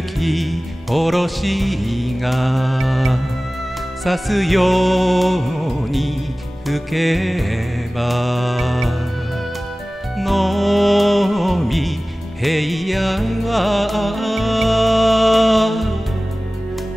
吹き下ろしが刺すように吹けばのみ平野は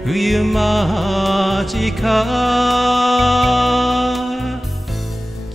冬間近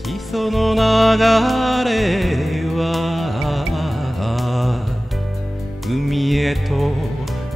基礎の流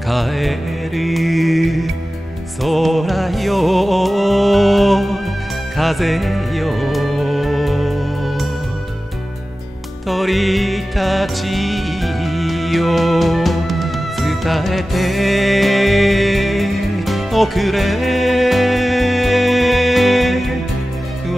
帰る空よ風よ。鳥たちよ伝えておくれ。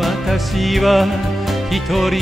私は一人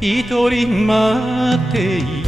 一人待っている。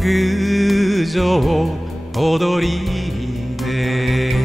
偶情踊りで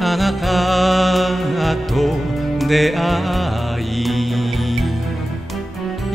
あなたと出会い。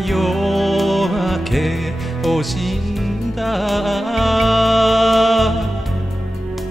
夜明けを死んだ。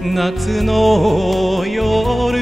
夏の夜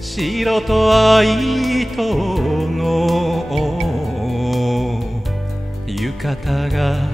白と愛との浴衣が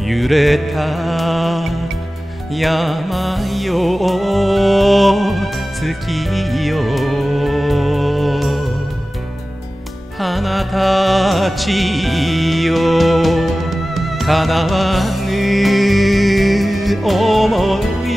揺れた山よ月よ花たちよ叶わぬ思い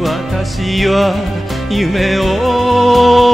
私は夢を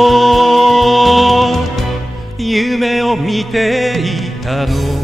を見ていたの。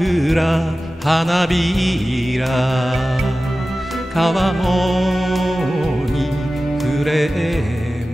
桜花びら川面にくれ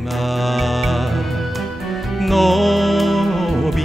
ま伸び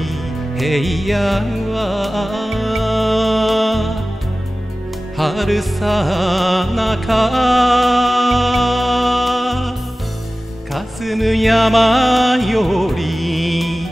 平野は春さなか。霞む山より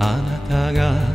あなたが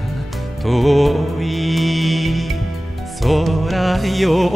遠い空よ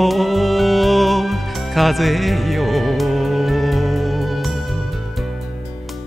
風よ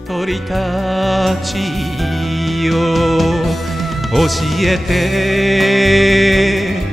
鳥たちよ教えて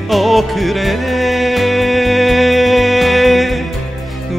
おくれ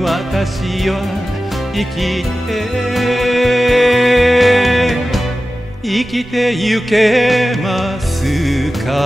私は生きて生きてゆけますすか。